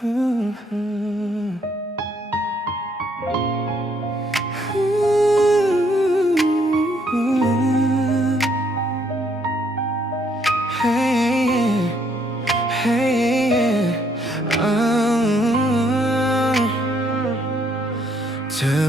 เธอ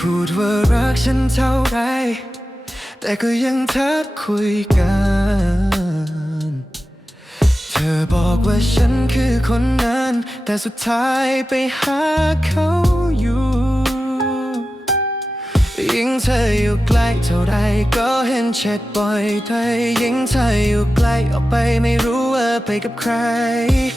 พูดว่ารักฉันเท่าไร แต่ก็ยังทักคุยกัน ว่าฉันคือคนนั้น แต่สุดท้ายไปหาเขาอยู่ ยิ่งเธออยู่ใกล้เท่าไรก็เห็นแชทบ่อยแต่ยิ่งเธออยู่ไกล้ออกไปไม่รู้ว่าไปกับใคร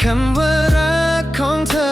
คำว่ารักของเธอ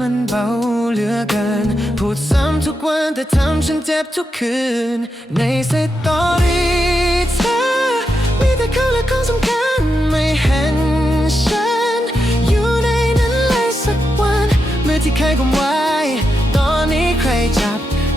มันเบาเหลือเกิน พูดซ้ำทุกวันแต่ทำฉันเจ็บทุกคืน ในสตอรี่เธอมีแต่เขาและของสำคัญ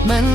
มัน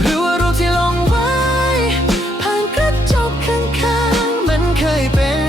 หรือว่ารูปที่ลงไว้ ผ่านกระจกข้างๆ มันเคยเป็น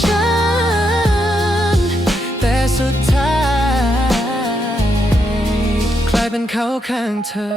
ฉัน แต่สุดท้ายกลายเป็นเขาข้างเธอ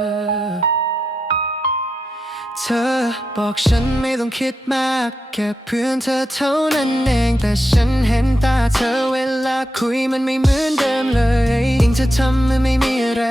เธอบอกฉันไม่ต้องคิดมาก แค่เพื่อนเธอเท่านั้นเอง ฉันเห็นตาเธอเวลาคุยมันไม่เหมือนเดิมเลยยิ่งเธอทำมันไม่มีอะไร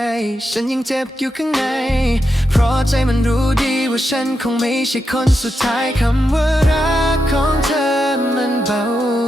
ฉันยังเจ็บอยู่ข้างใน เพราะใจมันรู้ดีว่าฉันคงไม่ใช่คนสุดท้ายคำว่ารักของเธอมันเบา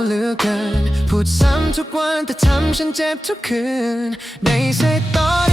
เหลือเกิน พูดซ้ำทุกวันแต่ทำฉันเจ็บทุกคืน ในสายตอ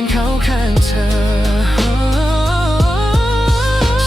เป็นเขาข้างเธอ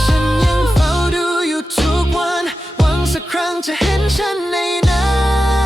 ฉันยังเฝ้าดูอยู่ทุกวันหวังสักครั้งจะเห็นฉันในนั้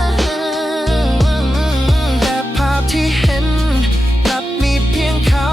นแต่ภาพที่เห็นกลับมีเพียงเขา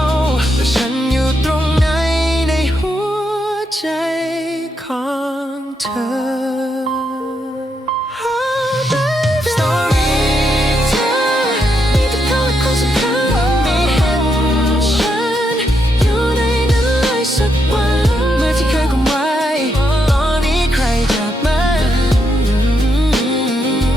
และฉันอยู่ตรงไหนในหัวใจของเธอ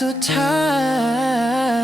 สุดท้าย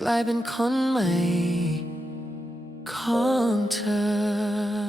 กลายเป็นคนใหม่ของเธอ